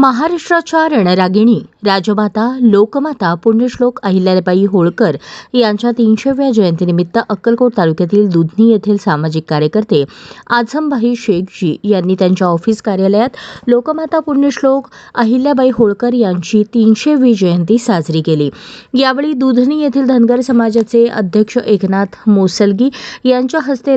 महाराष्ट्राच्या रणरागिणी राजमाता लोकमाता पुण्यश्लोक अहिल्याबाई होळकर यांच्या तीनशेव्या जयंतीनिमित्त अक्कलकोट तालुक्यातील दुधनी येथील सामाजिक कार्यकर्ते आझमभाई शेखजी यांनी त्यांच्या ऑफिस कार्यालयात लोकमाता पुण्यश्लोक अहिल्याबाई होळकर यांची तीनशेवी जयंती साजरी केली. यावेळी दुधनी येथील धनगर समाजाचे अध्यक्ष एकनाथ मोसलगी यांच्या हस्ते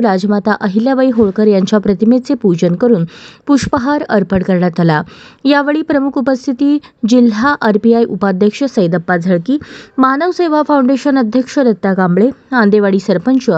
राजमाता अहिल्याबाई होळकर यांच्या प्रतिमेचे पूजन करून पुष्पहार अर्पण करण्यात आला. यावेळी प्रमुख उपस्थिती जिल्हा आरपीआय उपाध्यक्ष सैदप्पा झळकी मानव सेवा फाउंडेशन अध्यक्ष दत्ता कांबळे आंदेवाडी सरपंच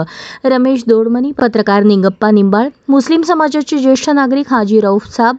रमेश दोडमनी पत्रकार निंगप्पा निंबाळ मुस्लिम समाजाचे ज्येष्ठ नागरिक हाजी रौफ साब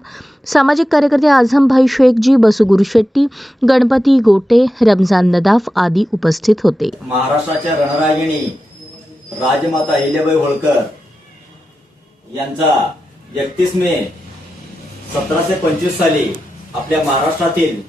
सामाजिक कार्यकर्ते आझमभाई शेखजी बसुगुरू शेट्टी गणपती गोटे रमजान नदाफ आदी उपस्थित होते. महाराष्ट्राच्या रणरागिणी राजमाता अहिल्याबाई होळकर यांचा एकतीस मे सतराशे पंचवीस साली आपल्या महाराष्ट्रातील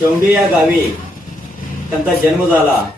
चौंडी या गावी त्यांचा जन्म झाला.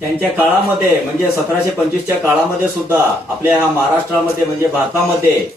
त्यांच्या काळामध्ये म्हणजे सतराशे पंचवीसच्या काळामध्ये सुद्धा आपल्या ह्या महाराष्ट्रामध्ये म्हणजे भारतामध्ये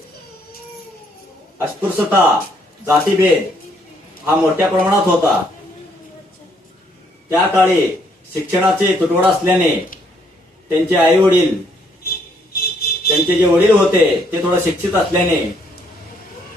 अस्पृश्यता जातीभेद हा मोठ्या प्रमाणात होता. त्या काळी शिक्षणाचे तुटवडा असल्याने त्यांचे आई वडील त्यांचे जे वडील होते ते थोडं शिक्षित असल्याने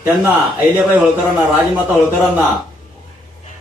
त्यांना अहिल्याबाई होळकरांना राजमाता होळकरांना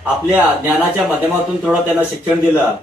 आपल्या ज्ञानाच्या माध्यमातून थोडं त्यांना शिक्षण दिलं.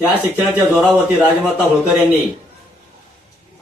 त्या शिक्षणाच्या जोरावरती राजमाता होळकर यांनी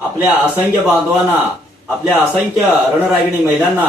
आपल्या असंख्य बांधवांना आपल्या असंख्य रणरागिणी महिलांना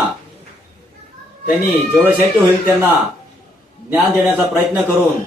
त्यांनी जेवढं शक्य होईल त्यांना ज्ञान देण्याचा प्रयत्न करून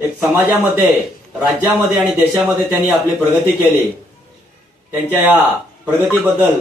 एक समाजामध्ये राज्यामध्ये आणि देशामध्ये त्यांनी आपली प्रगती केली. त्यांच्या या प्रगतीबद्दल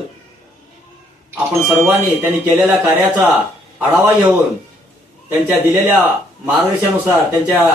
आपण सर्वांनी त्यांनी केलेल्या कार्याचा आढावा घेऊन त्यांच्या दिलेल्या मार्गदर्शनानुसार त्यांच्या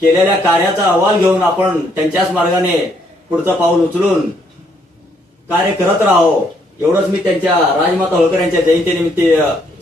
केलेल्या कार्याचा अहवाल घेऊन आपण त्यांच्याच मार्गाने पुढचं पाऊल उचलून कार्य करत राहो. एवढंच मी त्यांच्या राजमाता होळकर यांच्या जयंतीनिमित्त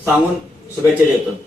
सांगून शुभेच्छा देतो.